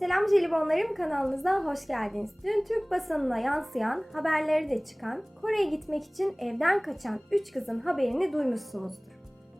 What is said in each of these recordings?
Selam jelibonlarım kanalımıza hoş geldiniz. Dün Türk basınına yansıyan, haberleri de çıkan, Kore'ye gitmek için evden kaçan 3 kızın haberini duymuşsunuzdur.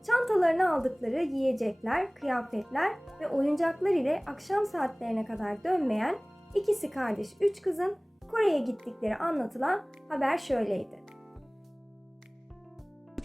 Çantalarını aldıkları yiyecekler, kıyafetler ve oyuncaklar ile akşam saatlerine kadar dönmeyen ikisi kardeş 3 kızın Kore'ye gittikleri anlatılan haber şöyleydi.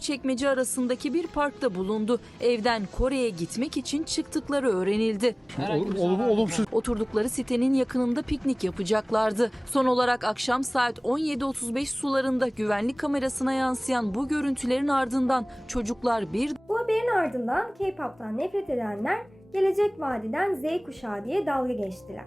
Çekmece arasındaki bir parkta bulundu. Evden Kore'ye gitmek için çıktıkları öğrenildi. Ol- ol- olumsuz Oturdukları sitenin yakınında piknik yapacaklardı. Son olarak akşam saat 17.35 sularında güvenlik kamerasına yansıyan bu görüntülerin ardından çocuklar bir Bu haberin ardından K-pop'tan nefret edenler gelecek vadiden Z kuşağı diye dalga geçtiler.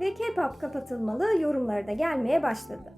Ve K-pop kapatılmalı yorumları da gelmeye başladı.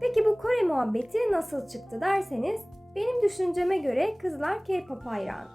Peki bu Kore muhabbeti nasıl çıktı derseniz benim düşünceme göre kızlar K-pop hayranı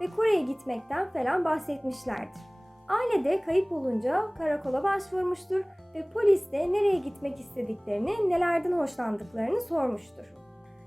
ve Kore'ye gitmekten falan bahsetmişlerdir. Aile de kayıp olunca karakola başvurmuştur ve polis de nereye gitmek istediklerini, nelerden hoşlandıklarını sormuştur.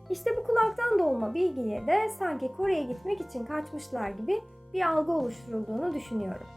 İşte bu kulaktan dolma bilgiye de sanki Kore'ye gitmek için kaçmışlar gibi bir algı oluşturulduğunu düşünüyorum.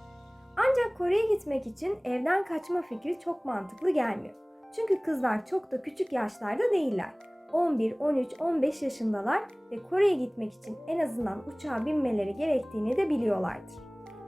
Ancak Kore'ye gitmek için evden kaçma fikri çok mantıklı gelmiyor. Çünkü kızlar çok da küçük yaşlarda değiller. 11, 13, 15 yaşındalar ve Kore'ye gitmek için en azından uçağa binmeleri gerektiğini de biliyorlardır.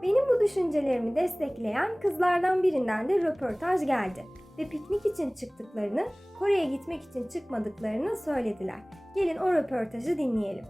Benim bu düşüncelerimi destekleyen kızlardan birinden de röportaj geldi ve piknik için çıktıklarını, Kore'ye gitmek için çıkmadıklarını söylediler. Gelin o röportajı dinleyelim.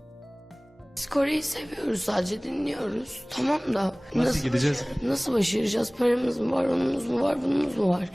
Biz Kore'yi seviyoruz sadece dinliyoruz. Tamam da Nasıl gideceğiz? Nasıl başaracağız? Paramız mı var, onumuz mu var, bunumuz mu var?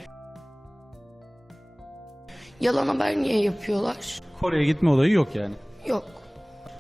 Yalan haber niye yapıyorlar? Kore'ye gitme olayı yok yani. Yok,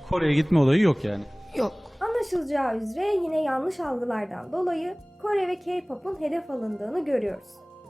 Kore'ye gitme olayı yok yani. yok. Anlaşılacağı üzere yine yanlış algılardan dolayı Kore ve K-pop'un hedef alındığını görüyoruz.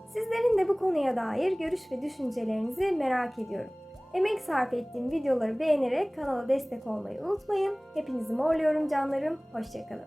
Sizlerin de bu konuya dair görüş ve düşüncelerinizi merak ediyorum. Emek sarf ettiğim videoları beğenerek kanala destek olmayı unutmayın. Hepinizi morluyorum canlarım. Hoşçakalın.